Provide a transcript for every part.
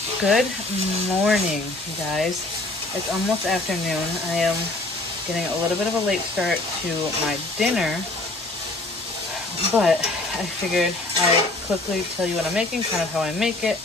Good morning, guys. It's almost afternoon. I am getting a little bit of a late start to my dinner, but I figured I'd quickly tell you what I'm making, kind of how I make it,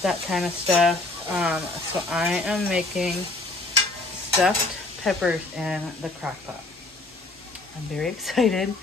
that kind of stuff. Um, so I am making stuffed peppers in the crock pot. I'm very excited.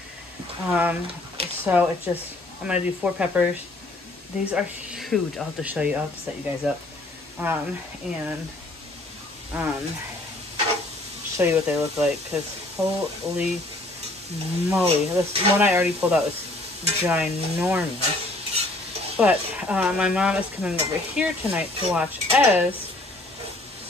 Um, so it's just, I'm gonna do four peppers. These are huge. I'll have to show you. I'll have to set you guys up um, and um, show you what they look like because holy moly this one I already pulled out was ginormous but uh, my mom is coming over here tonight to watch Ez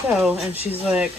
so and she's like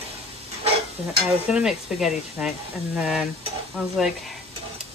I was gonna make spaghetti tonight and then I was like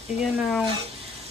you know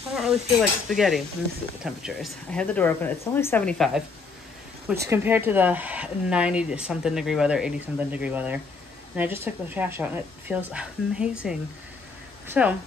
I don't really feel like spaghetti let me see what the temperature is I had the door open it's only 75 which compared to the 90 something degree weather, 80 something degree weather, and I just took the trash out and it feels amazing. So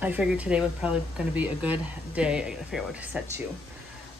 I figured today was probably going to be a good day. I gotta figure out what to set you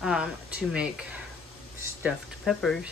um, to make stuffed peppers.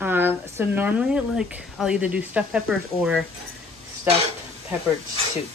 Um, so normally, like, I'll either do stuffed peppers or stuffed peppered soup.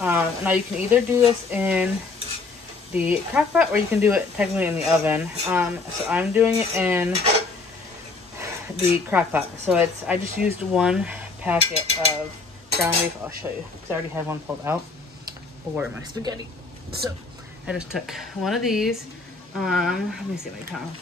Um, now you can either do this in the crock pot or you can do it technically in the oven. Um, so I'm doing it in the crock pot. So it's, I just used one packet of ground beef. I'll show you because I already have one pulled out or my spaghetti. So I just took one of these. Um, let me see my pounds.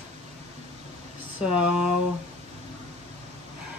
So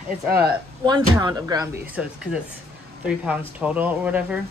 it's uh one pound of ground beef. So it's because it's three pounds total or whatever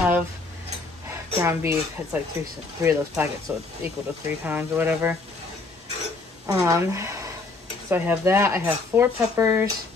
of ground beef. It's like three three of those packets, so it's equal to three pounds or whatever. Um, so I have that. I have four peppers.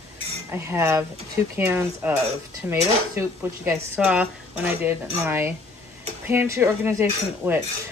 I have two cans of tomato soup, which you guys saw when I did my pantry organization, which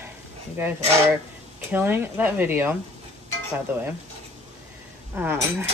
you guys are killing that video, by the way. Um,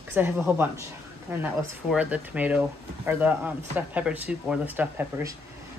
because I have a whole bunch, and that was for the tomato or the um, stuffed pepper soup or the stuffed peppers.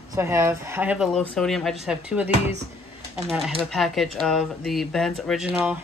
So I have I have the low sodium. I just have two of these, and then I have a package of the Ben's Original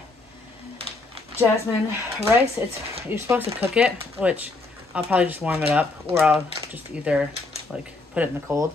Jasmine rice. It's you're supposed to cook it, which I'll probably just warm it up, or I'll just either like put it in the cold.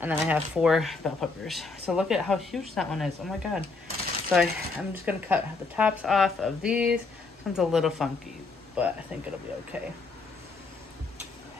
And then I have four bell peppers. So look at how huge that one is. Oh my god. So I, I'm just gonna cut the tops off of these. This one's a little funky, but I think it'll be okay.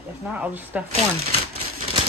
If not, I'll just stuff one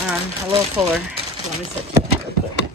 um, a little fuller. So let me set you real quick.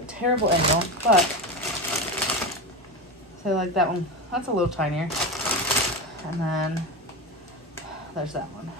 A terrible angle, but so like that one. That's a little tinier. And then there's that one.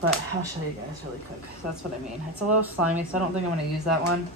But I'll show you guys really quick. That's what I mean. It's a little slimy, so I don't think I'm going to use that one.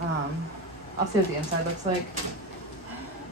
Um, I'll see what the inside looks like.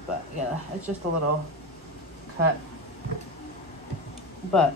But yeah, it's just a little cut. But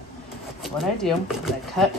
what I do is I cut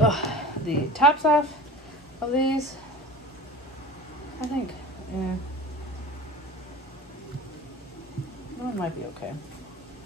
ugh, the tops off of these. I think, yeah. One might be okay.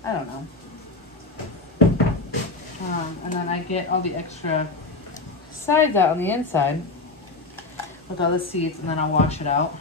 I don't know. Um, and then I get all the extra sides out on the inside with all the seeds, and then I'll wash it out.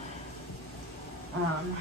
Um,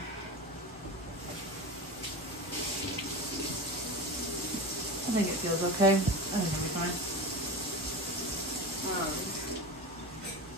I think it feels okay. I think it'll be fine.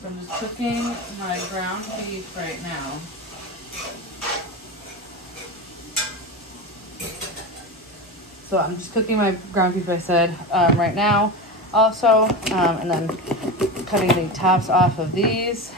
So I'm just cooking my ground beef right now. So I'm just cooking my ground beef, I said, um, right now. Also, um, and then cutting the tops off of these.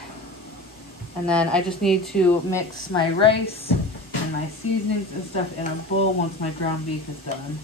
And then I just need to mix my rice and my seasonings and stuff in a bowl once my ground beef is done.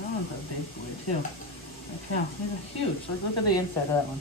That one's a big boy too. Okay, these are huge. Like, look at the inside of that one.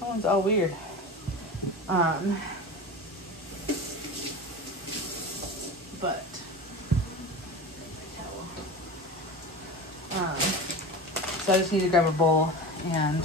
That one's all weird. Um, but, um, so I just need to grab a bowl and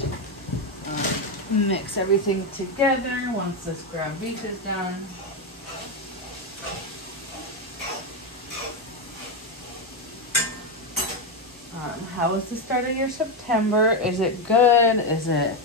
um, mix everything together once this ground beef is done. Um, how was the start of your September? Is it good? Is it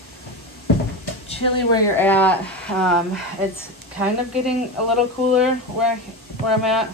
chilly where you're at? Um, it's kind of getting a little cooler where where I'm at.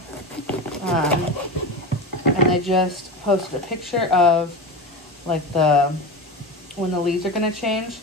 Um, and they just posted a picture of like the when the leaves are gonna change.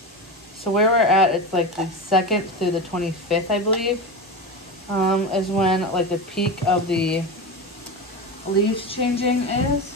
So where we're at, it's like the second through the 25th, I believe, um, is when like the peak of the leaves changing is,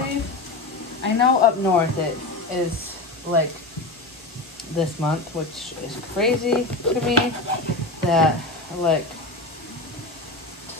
I. Know up north it is like this month, which is crazy to me that like to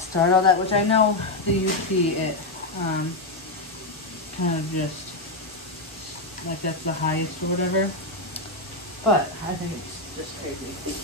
start all that, which I know the UP it um, kind of just like that's the highest or whatever. But I think it's just crazy.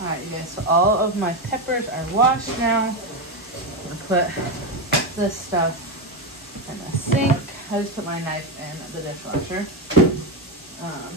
Alright, you guys, so all of my peppers are washed now. Put this stuff in the sink. I just put my knife in the dishwasher. Um,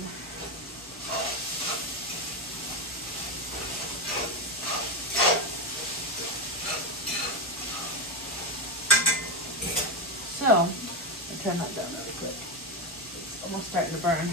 so, I'll turn that down really quick. It's almost starting to burn.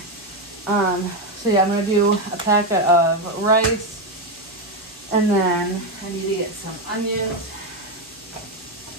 Um, so yeah, I'm gonna do a packet of rice, and then I need to get some onions,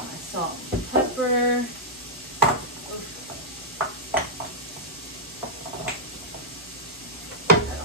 salt and pepper.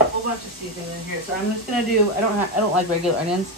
a whole bunch of seasonings in here. So I'm just gonna do. I don't. Have, I don't like regular onions,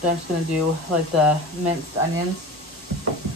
but I'm just gonna do like the minced onions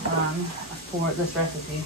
um, for this recipe.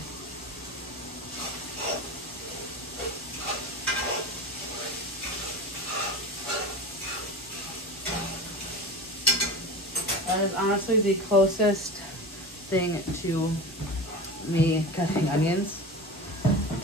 That is honestly the closest thing to me cutting onions,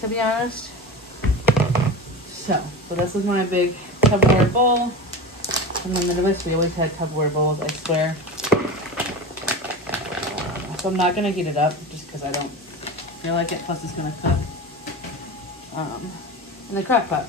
to be honest. So, so this is my big Tupperware bowl. And the Midwest, we always had Tupperware bowls, I swear. Um, so I'm not gonna heat it up just because I don't feel like it, plus it's gonna cook. Um, and the crock pot.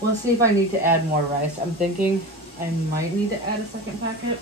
We'll see if I need to add more rice. I'm thinking I might need to add a second packet.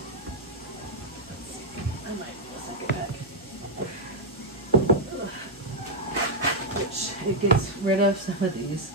It gets rid of some of these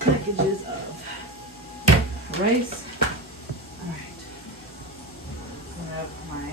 packages of rice. Alright. Grab my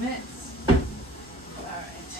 mitts. Alright.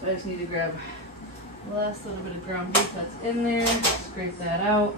So I just need to grab the last little bit of ground beef that's in there, scrape that out,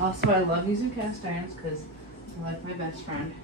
also, I love using cast irons because they're like my best friend.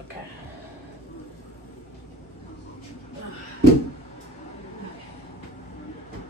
Okay.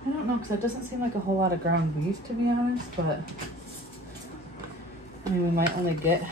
I don't know because that doesn't seem like a whole lot of ground beef to be honest, but I mean we might only get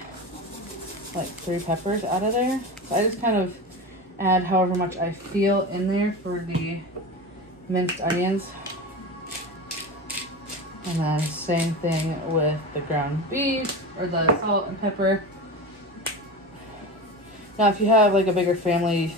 like three peppers out of there. So I just kind of add however much I feel in there for the minced onions. And then same thing with the ground beef or the salt and pepper. Now if you have like a bigger family,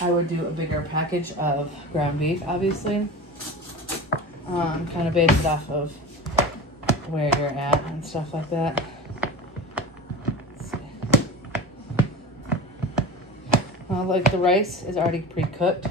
I would do a bigger package of ground beef, obviously. Um, kind of base it off of where you're at and stuff like that. Uh, like the rice is already pre-cooked,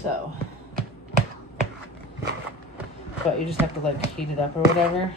so, but you just have to like heat it up or whatever.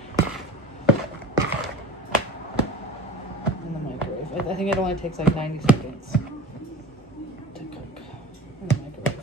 In the microwave. I, I think it only takes like 90 seconds to cook in the microwave,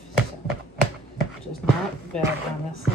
so, is not bad, honestly.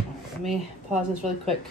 Alright, let me pause this really quick.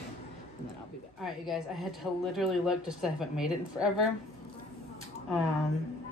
And then I'll be back. All right, you guys, I had to literally look just I haven't made it in forever. Um,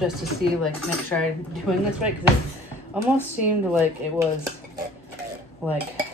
just to see, like, make sure I'm doing this right because it almost seemed like it was like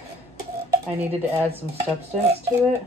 I needed to add some substance to it.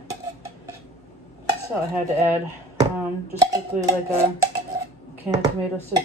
So I had to add um, just quickly like a can of tomato soup.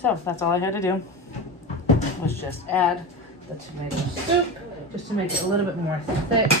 So that's all I had to do was just add the tomato soup just to make it a little bit more thick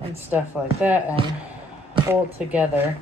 and stuff like that and hold together.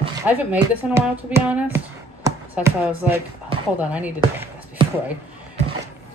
I haven't made this in a while to be honest. So that's why I was like, hold on, I need to check this before I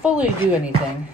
fully do anything.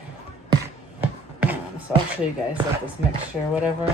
Um, so I'll show you guys like this mixture or whatever.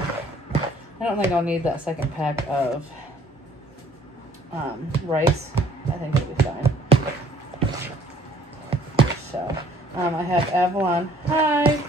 I don't think I'll need that second pack of um, rice. I think it'll be fine. So um, I have Avalon High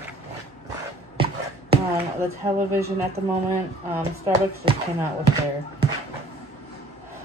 on the television at the moment. Um, Starbucks just came out with their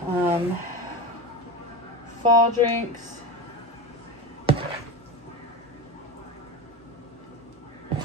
um, fall drinks.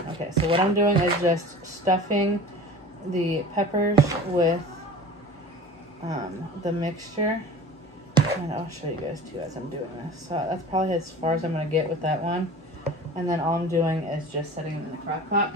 Okay, so what I'm doing is just stuffing the peppers with um, the mixture. And I'll show you guys too as I'm doing this. So that's probably as far as I'm going to get with that one. And then all I'm doing is just setting them in the crock pot.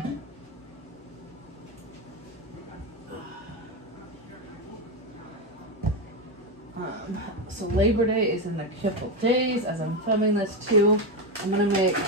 Um, so Labor Day is in a couple days as I'm filming this too. I'm gonna make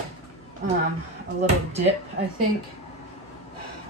um, a little dip, I think.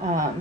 Um,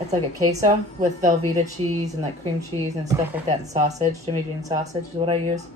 it's like a queso with Velveeta cheese and like cream cheese and stuff like that and sausage. Jimmy Dean sausage is what I use.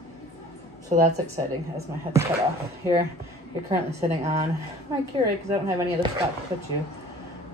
So that's exciting as my head's cut off. Here, you're currently sitting on my Keurig because I don't have any other spot to put you.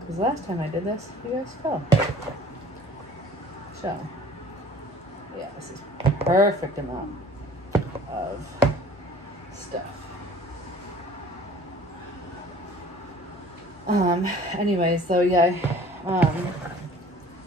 Because last time I did this, you guys fell. So, yeah, this is perfect amount of stuff. Um, anyways, so yeah, um,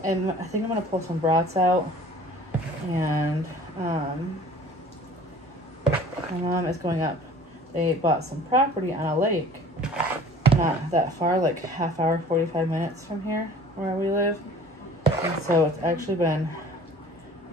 and I think I'm gonna pull some brats out, and um, my mom is going up. They bought some property on a lake, not that far, like half hour, 45 minutes from here, where we live. And so it's actually been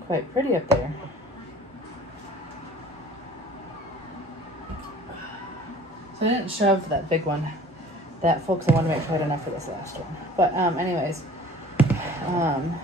quite pretty up there. So I didn't shove that big one that folks I want to make sure I had enough for this last one. But um, anyways, um,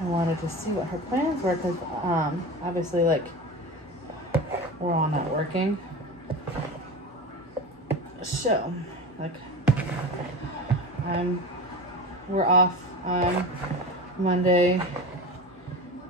I wanted to see what her plans were because um, obviously like we're all not working. So like I'm we're off on Monday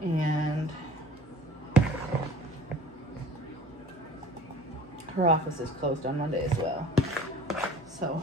and her office is closed on Monday as well. So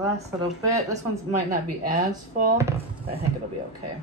last little bit. This one might not be as full, but I think it'll be okay.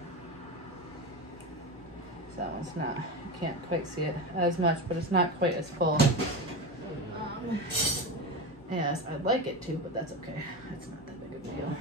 So that one's not, you can't quite see it as much, but it's not quite as full um, as I'd like it to, but that's okay. It's not that big of a deal.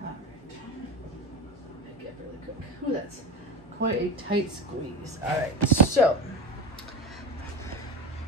Alright. Make it really quick. Ooh, that's quite a tight squeeze. Alright, so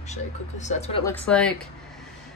show you quickly. So that's what it looks like.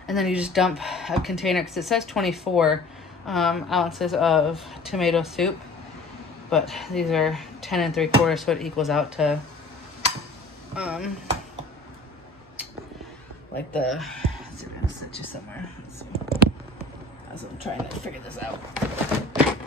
And then you just dump a container because it says 24 um, ounces of tomato soup. But these are 10 and 3 quarters, so it equals out to um, like the, let's see, I'm going to set you somewhere. As I'm trying to figure this out.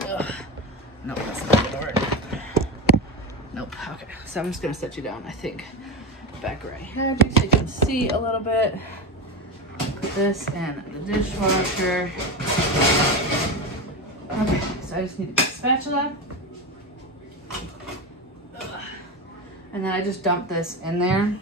Ugh. No, that's not going to work. Nope. Okay. So I'm just going to set you down, I think back right here just so you can see a little bit. This and the dishwasher. Okay, so I just need a spatula. And then I just dump this in there.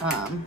Um,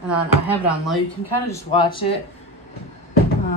and then I have it on low. You can kind of just watch it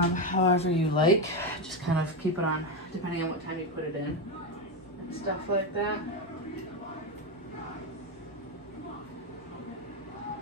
um, however you like. Just kind of keep it on depending on what time you put it in stuff like that.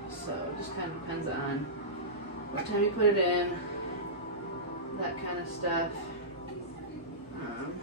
So it just kind of depends on what time you put it in, that kind of stuff. Um,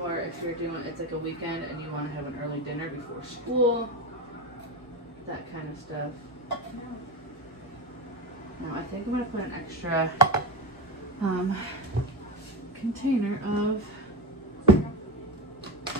or if you're doing, it's like a weekend and you want to have an early dinner before school, that kind of stuff. Now I think I'm to put an extra um, container of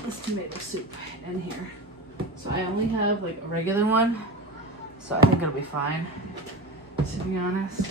this tomato soup in here. So I only have like a regular one, so I think it'll be fine, to be honest.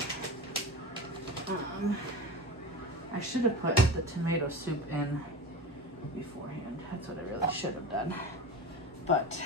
Um, I should have put the tomato soup in beforehand. That's what I really should have done. But,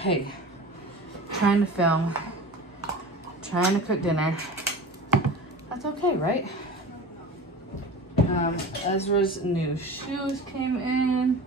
hey, trying to film, trying to cook dinner, that's okay, right? Um, Ezra's new shoes came in.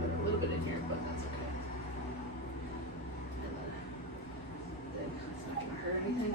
Put a little bit in here, but that's okay. And then- then It's not gonna hurt anything.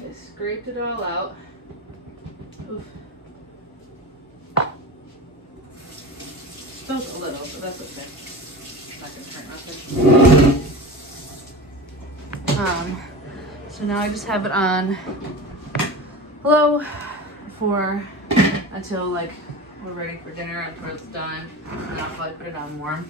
So I scraped it all out. Oof. Spilled a little, but that's okay. Um, so now I just have it on low for until like we're ready for dinner until it's done. And I'll probably put it on warm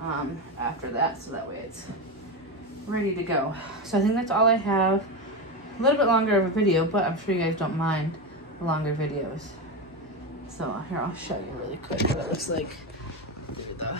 um, after that so that way it's ready to go. So I think that's all I have. A little bit longer of a video, but I'm sure you guys don't mind longer videos. So here, I'll show you really quick what it looks like. The, so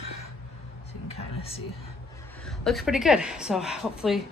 you can kind of see. Looks pretty good. So hopefully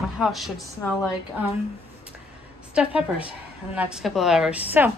my house should smell like um, stuffed peppers in the next couple of hours. So, all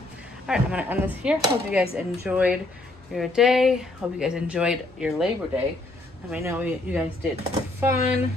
right, I'm gonna end this here. Hope you guys enjoyed your day. Hope you guys enjoyed your Labor Day. Let me know what you guys did fun,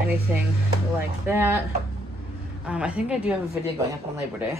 anything like that. Um, I think I do have a video going up on Labor Day,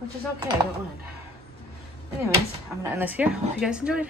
which is okay. I don't mind. Anyways, I'm gonna end this here. Hope you guys enjoyed.